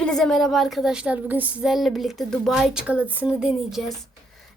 Hepinize merhaba arkadaşlar. Bugün sizlerle birlikte Dubai çikolatasını deneyeceğiz.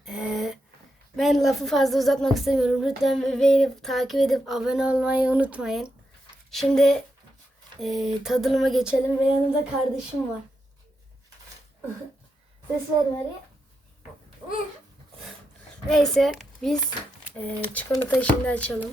Ee, ben lafı fazla uzatmak istemiyorum. Lütfen beğenip takip edip abone olmayı unutmayın. Şimdi e, tadılıma geçelim ve yanımda kardeşim var. Ses ver Meryem. Neyse biz e, çikolatayı şimdi açalım.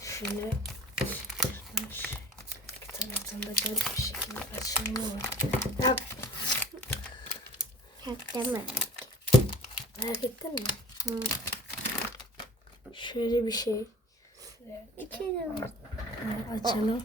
Şöyle iki taraftan da garip bir şekilde açılmıyor. Ya, Haklı mı? merak ettin mi? Şöyle bir şey. İçerim. Evet, açalım.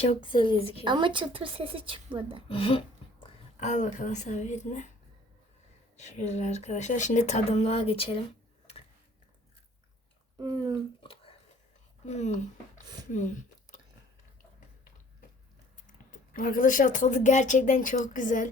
Çok güzel gözüküyor. Ama çıtır sesi çıkmadı. Al bakalım sen birini. Şöyle arkadaşlar. Şimdi tadımlığa geçelim. Hmm. Hmm. Hmm. Arkadaşlar tadı gerçekten çok güzel.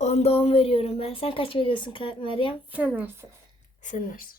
Onda 10 veriyorum ben. Sen kaç veriyorsun Meryem? Sınırsız. Sen versin.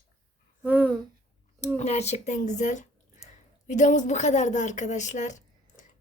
Hmm. Gerçekten güzel. Videomuz bu kadardı arkadaşlar.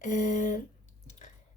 Ee,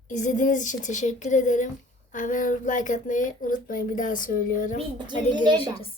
izlediğiniz için teşekkür ederim. Abone olup like atmayı unutmayın. Bir daha söylüyorum. Hadi Bildirimleri de. görüşürüz.